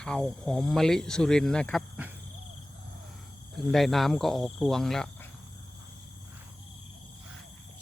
ข้าวหอมมะลิสุรินนะครับถึงได้น้ำก็ออกรวงแล้ว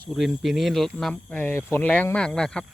สุรินปีนี้น้ำเอ่อฝนแรงมากนะครับ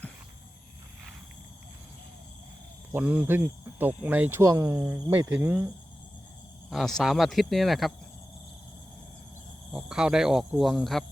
ฝนเพิ่งตกในช่วงไม่ถึงสามอาทิตย์นี้นะครับ ออกเข้าวได้ออกรวงครับ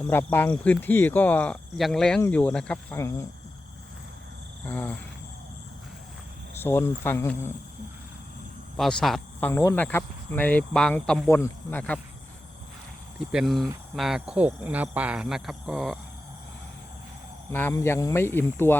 สำหรับบางพื้นที่ก็ยังแล้งอยู่นะครับฝั่งโซนฝั่งปราสาทฝั่งโน้นนะครับ ในบางตำบลนะครับ ที่เป็นนาโคกนาป่านะครับก็น้ำยังไม่อิ่มตัว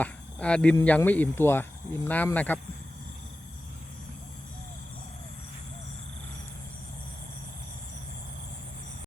ดินยังไม่อิ่มตัว อิ่มน้ำนะครับ